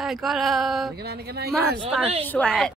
I got a mustache sweat.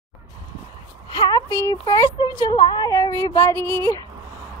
Happy 1st of July, everybody!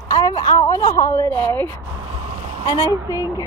I'm out on a holiday, and I think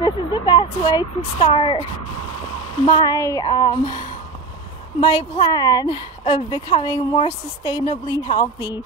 this is the best way to start my um, my plan of becoming more sustainably healthy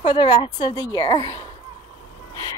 for the rest of the year.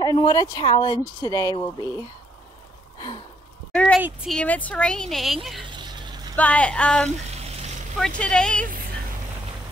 And what a challenge today will be. All right, team, it's raining, but um, for today's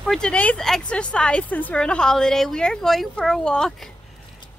for today's exercise, since we're on a holiday, we are going for a walk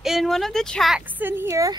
in one of the tracks in here.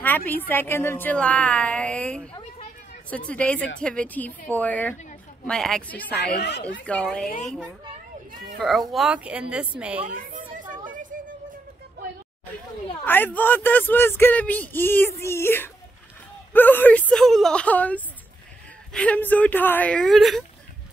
Happy 2nd of July! So today's activity for my exercise is going for a walk in this maze. I thought this was gonna be easy, but we're so lost. And I'm so tired.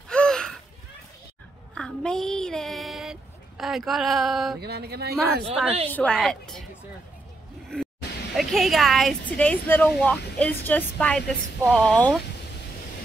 I made it. I got a mustache sweat. Okay guys, today's little walk is just by this fall.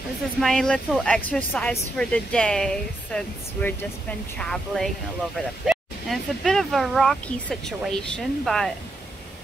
This is my little exercise for the day since we've just been traveling all over the place. And it's a bit of a rocky situation, but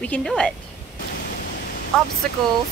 we can do it. Obstacles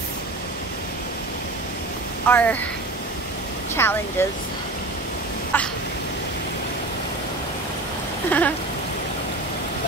are challenges. Ah.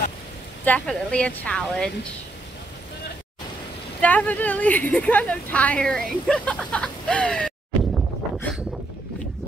Definitely a challenge definitely kind of tiring.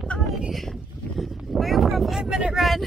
I went for a five minute run.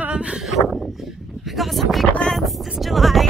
Um, I got some big plans this July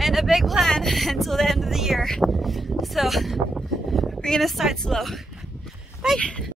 and a big plan until the end of the year. So we're gonna start slow. Bye.